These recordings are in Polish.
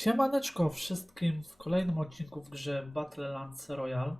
Siemaneczko wszystkim w kolejnym odcinku w grze Battlelands Royale.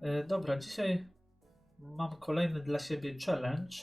E, dobra, dzisiaj mam kolejny dla siebie challenge,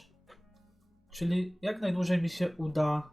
czyli jak najdłużej mi się uda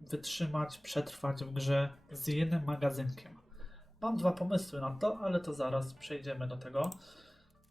wytrzymać, przetrwać w grze z jednym magazynkiem. Mam dwa pomysły na to, ale to zaraz przejdziemy do tego.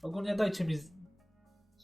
Ogólnie dajcie mi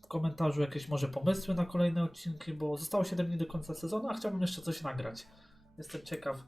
w komentarzu jakieś może pomysły na kolejne odcinki, bo zostało 7 dni do końca sezonu, a chciałbym jeszcze coś nagrać. Jestem ciekaw,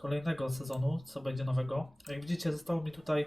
kolejnego sezonu, co będzie nowego. Jak widzicie, zostało mi tutaj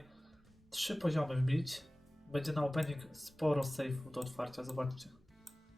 trzy poziomy wbić. Będzie na opening sporo save'ów do otwarcia, zobaczcie.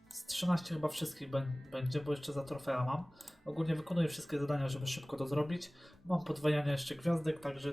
Z 13 chyba wszystkich bę- będzie, bo jeszcze za trofea mam. Ogólnie wykonuję wszystkie zadania, żeby szybko to zrobić. Mam podwajanie jeszcze gwiazdek, także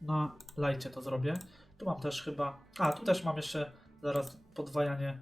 na lajcie to zrobię. Tu mam też chyba... A, tu też mam jeszcze zaraz podwajanie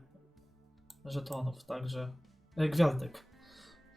żetonów, także... E, gwiazdek.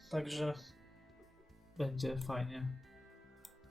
Także będzie fajnie.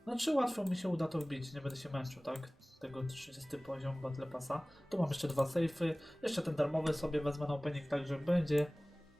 Znaczy łatwo mi się uda to wbić, nie będę się męczył, tak? Tego 30 poziom Battle Passa. Tu mam jeszcze dwa safe'y, jeszcze ten darmowy sobie wezmę na opening, także będzie,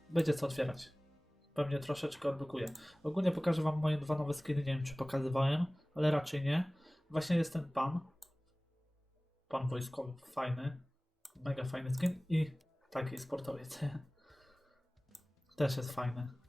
będzie co otwierać. Pewnie troszeczkę odblokuję. Ogólnie pokażę wam moje dwa nowe skiny, nie wiem czy pokazywałem, ale raczej nie. Właśnie jest ten pan. Pan wojskowy, fajny. Mega fajny skin i taki sportowiec. Też jest fajny.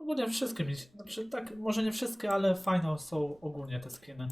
Ogólnie wszystkie mi znaczy tak, może nie wszystkie, ale fajne są ogólnie te skiny.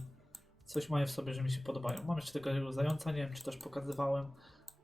Coś mają w sobie, że mi się podobają. Mam jeszcze tego zająca, nie wiem czy też pokazywałem,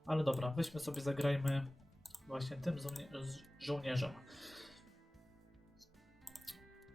ale dobra, weźmy sobie, zagrajmy właśnie tym żołnierzem.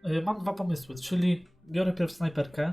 Yy, Mam dwa pomysły, czyli biorę pierw snajperkę,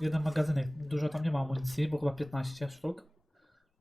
jeden magazynek, dużo tam nie ma amunicji, bo chyba 15 sztuk,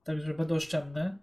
także będę oszczędny,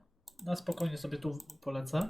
na spokojnie sobie tu polecę.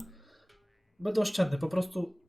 Będę oszczędny, po prostu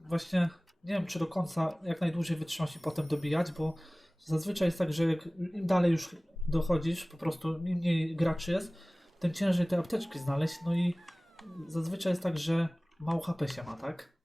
Właśnie nie wiem, czy do końca jak najdłużej wytrzymasz i potem dobijać, bo zazwyczaj jest tak, że jak im dalej już dochodzisz, po prostu im mniej graczy jest, tym ciężej te apteczki znaleźć. No i zazwyczaj jest tak, że mało HP się ma, tak?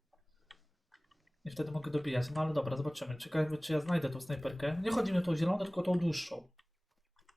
I wtedy mogę dobijać. No ale dobra, zobaczymy. Ciekawe, czy ja znajdę tą snajperkę. Nie chodzi mi o tą zieloną, tylko tą dłuższą.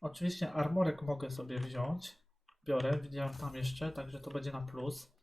Oczywiście armorek mogę sobie wziąć. Biorę, widziałem tam jeszcze, także to będzie na plus.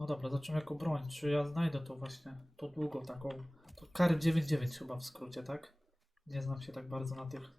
No dobra, zobaczymy jaką broń. Czy ja znajdę to właśnie, tą długą taką. To kar 99 chyba w skrócie, tak? Nie znam się tak bardzo na tych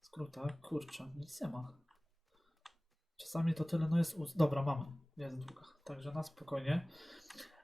skrótach. Kurczę, nic nie ma. Czasami to tyle, no jest... Uz... Dobra, mamy. Jest długa. Także na spokojnie.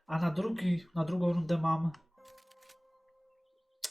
A na drugi, na drugą rundę mam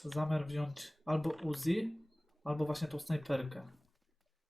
zamiar wziąć albo Uzi, albo właśnie tą snajperkę.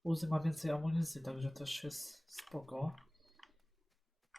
Uzi ma więcej amunicji, także też jest spoko.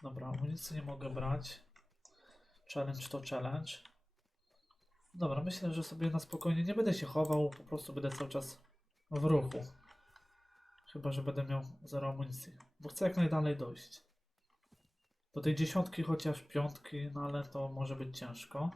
Dobra, amunicji nie mogę brać. Challenge to challenge. Dobra, myślę, że sobie na spokojnie nie będę się chował, po prostu będę cały czas w ruchu. Chyba, że będę miał zero amunicji. Bo chcę jak najdalej dojść. Do tej dziesiątki chociaż piątki, no ale to może być ciężko.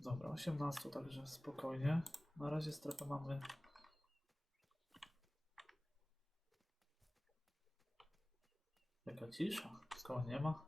Dobra, 18, także spokojnie. Na razie strefę mamy Jaka cisza, koło nie ma.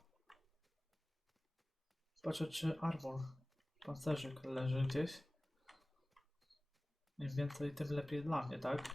Patrzę, czy armor, pancerzyk leży gdzieś. Im więcej, tym lepiej dla mnie, tak?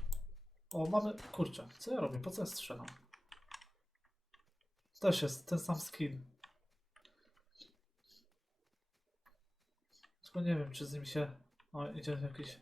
O, mamy... Kurczę, co ja robię? Po co ja strzelam? Też jest ten sam skin. Tylko nie wiem, czy z nim się... O, idzie jakiś...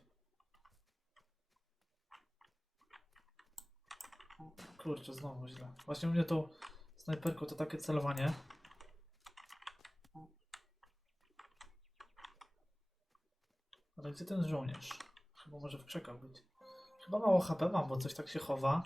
Kurczę, znowu źle. Właśnie u mnie tą snajperką to takie celowanie. Ale gdzie ten żołnierz? Chyba może w krzakach być. Chyba mało HP mam, bo coś tak się chowa.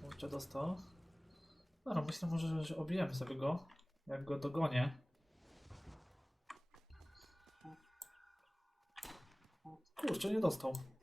Kurczę, dostał. Dobra, myślę może, że obijemy sobie go. Jak go dogonię. Kurczę, nie dostał.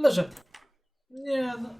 Leżę. Nie, no.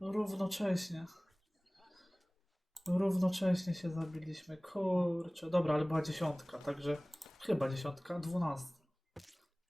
Równocześnie. Równocześnie się zabiliśmy. Kurczę. Dobra, ale była dziesiątka, także chyba dziesiątka, dwunasta.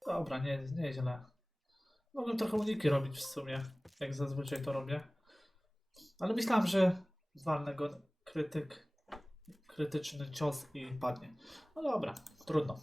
Dobra, nie, nieźle. Mogłem trochę uniki robić w sumie, jak zazwyczaj to robię. Ale myślałem, że walnę go krytyk krytyczny cios i padnie. No dobra, trudno.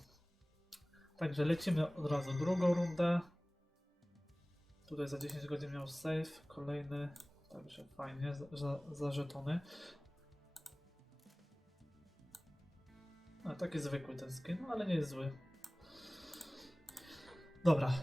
Także lecimy od razu drugą rundę. Tutaj za 10 godzin miał save, kolejny, także fajnie, za, za, żetony. A taki zwykły ten skin, no ale nie jest zły. Dobra,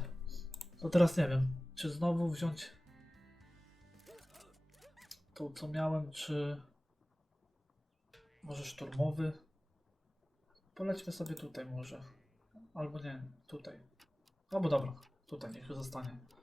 to teraz nie wiem, czy znowu wziąć to co miałem, czy może szturmowy. Polećmy sobie tutaj może. Albo nie, tutaj. Albo dobra, tutaj niech zostanie.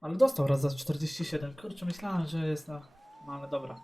Ale dostał raz za 47. Kurczę, myślałem, że jest na. No ale dobra.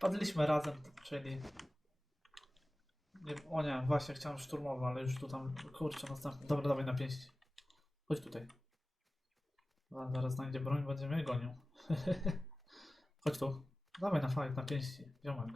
Padliśmy razem, czyli. Nie, o nie, właśnie chciałem szturmowo, ale już tu tam. Kurczę, następny. Dobra, dawaj na. Chodź tutaj. Zaraz znajdzie broń, będzie mnie gonił. Chodź tu. Dawaj na fight, na pięści, ziomek.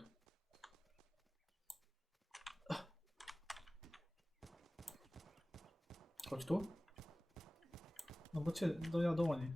Chodź tu. No bo cię dojadą oni.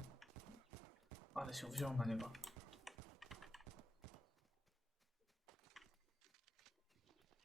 Ale się wziął na niego.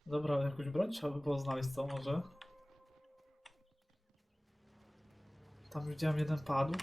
Dobra, jakąś broń trzeba by było znaleźć, co może? Tam widziałem jeden padł.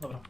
Dobra.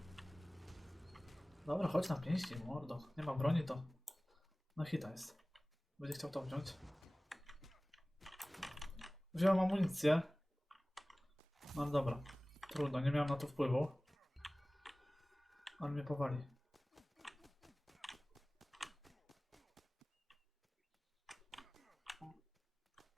Dobra, chodź na pięści, mordo. Nie ma broni to. No hita jest. Będzie chciał to wziąć. Wziąłem amunicję. No dobra. Trudno, nie miałem na to wpływu. Ale mnie powali.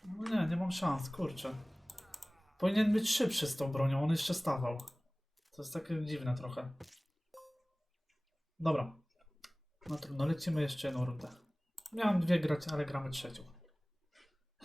No nie, nie mam szans, kurczę. Powinien być szybszy z tą bronią, on jeszcze stawał. To jest takie dziwne trochę. Dobra. No trudno, lecimy jeszcze jedną rundę. Miałem dwie grać, ale gramy trzecią.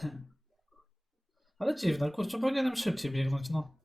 ale dziwne, kurczę, powinienem szybciej biegnąć, no.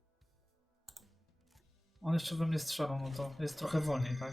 On jeszcze we mnie strzelał, no to jest trochę wolniej, tak?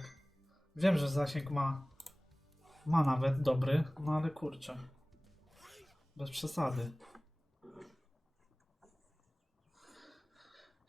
Wiem, że zasięg ma... Ma nawet dobry, no ale kurczę. Bez przesady.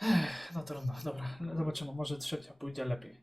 Ech, No trudno, dobra. Zobaczymy, może trzecia pójdzie lepiej.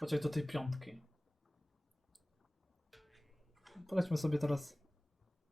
Chociaż do tej piątki. Polećmy sobie teraz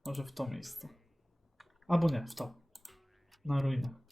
może w to miejsce. Albo nie, w to. Na ruinę.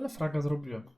Ale fraga zrobiłem.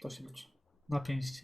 To się liczy. Na pięści.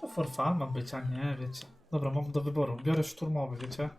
To for fun ma być, a nie, wiecie. Dobra, mam do wyboru. Biorę szturmowy, wiecie.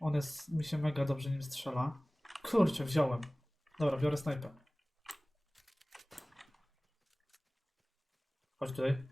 On jest, mi się mega dobrze nim strzela. Kurczę, wziąłem. Dobra, biorę snajpę. Chodź tutaj.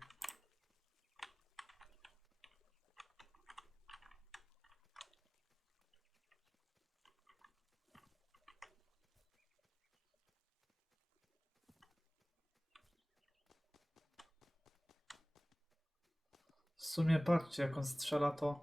W sumie patrzcie, jak on strzela, to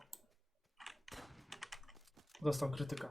dostał krytyka.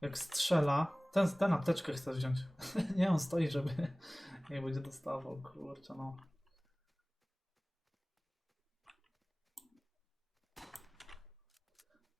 Jak strzela, ten, ten apteczkę chce wziąć. nie, on stoi, żeby nie będzie dostawał, kurczę, no.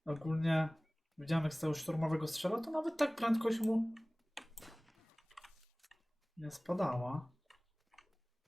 Ogólnie widziałem, jak z tego szturmowego strzela, to nawet tak prędkość mu nie spadała.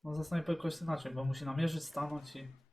No za snajperką jest inaczej, bo musi namierzyć, stanąć i...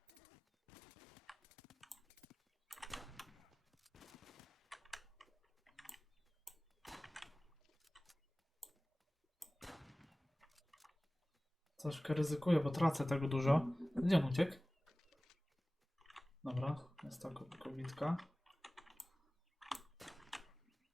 Troszkę ryzykuję, bo tracę tego dużo. Gdzie on uciekł? Dobra, jest ta ko- kobitka.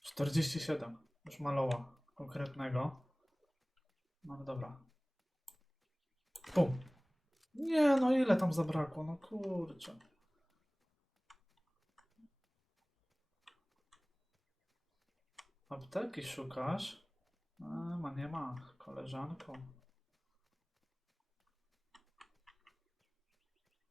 47. Już maloła konkretnego. No dobra. Pum. Nie, no ile tam zabrakło? No kurczę. Apteki szukasz? A, ma nie ma, koleżanko.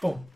Pum.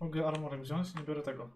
Mogę armorek wziąć, nie biorę tego.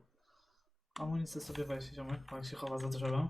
Amunicję sobie weź, ziomek, jak się chowa za drzewem.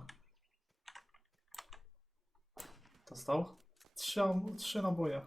Dostał. Trzy, trzy naboje.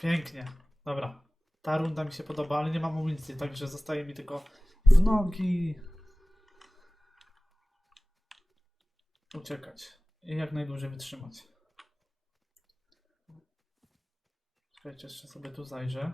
Pięknie. Dobra. Ta runda mi się podoba, ale nie mam amunicji, także zostaje mi tylko w nogi. Uciekać. I jak najdłużej wytrzymać. Czekajcie, jeszcze sobie tu zajrzę.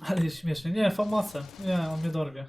Ale jest śmiesznie. Nie, famacę. Nie, on mnie dorwie.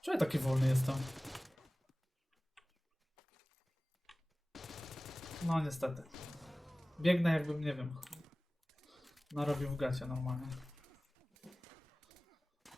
Czemu ja taki wolny jestem? No niestety. Biegnę jakbym, nie wiem, narobił w gacie normalnie.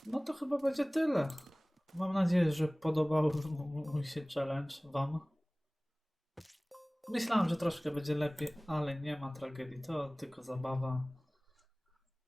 No to chyba będzie tyle. Mam nadzieję, że podobał mi się challenge wam. Myślałem, że troszkę będzie lepiej, ale nie ma tragedii. To tylko zabawa.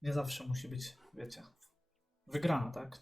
Nie zawsze musi być, wiecie, wygrana, tak?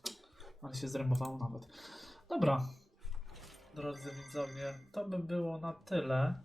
Ale się zremowało nawet. Dobra. Drodzy widzowie, to by było na tyle.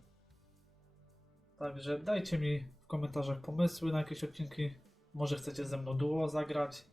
Także dajcie mi w komentarzach pomysły na jakieś odcinki. Może chcecie ze mną duo zagrać.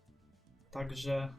Także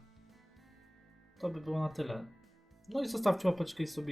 to by było na tyle. No i zostawcie łapeczkę i sobie